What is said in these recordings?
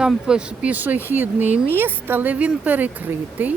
Там пішохідний міст, але він перекритий.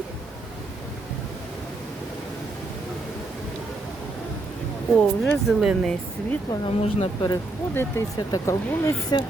О, вже зелене світло, нам можна переходитися, така вулиця.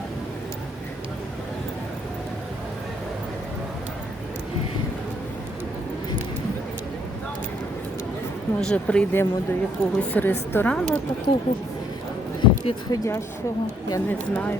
Може прийдемо до якогось ресторану такого підходящого, я не знаю.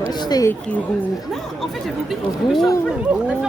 Бачите, який гул. Гул, гул, гул.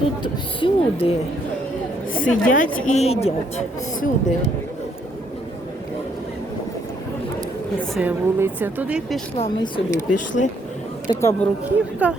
Тут всюди сидять і їдять. Всюди. Це вулиця туди пішла, ми сюди пішли. Така бруківка.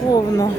Повно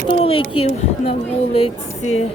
столиків на вулиці.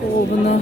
Повно.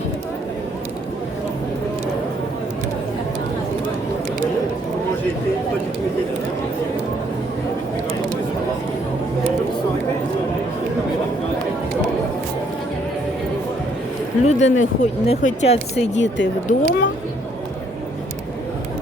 Люди не, не хочуть сидіти вдома.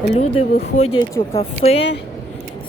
Люди виходять у кафе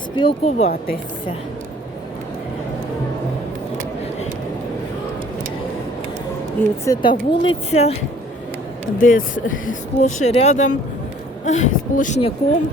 спілкуватися. І це та вулиця, де сплош рядом, сплошняком,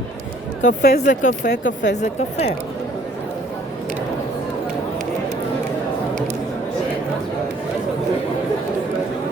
кафе за кафе, кафе за кафе.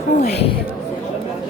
Ой,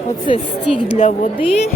оце стік для води.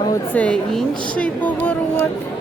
А оце інший поворот.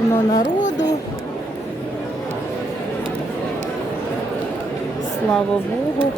Повно народу. Слава Богу.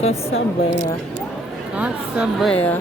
Касабеа. Касабеа.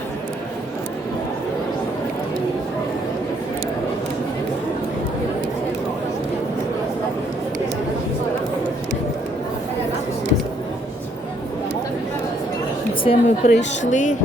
Це ми прийшли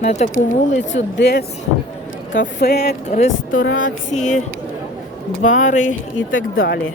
на таку вулицю, де с- кафе, ресторації, бари і так далі.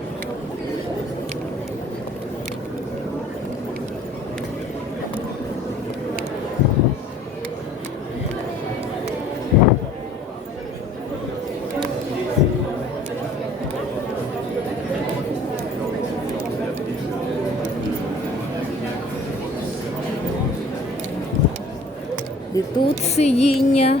І тут сидіння,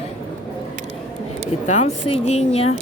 і там сидіння.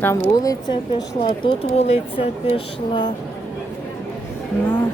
Там вулиця пішла, тут вулиця пішла. Ну,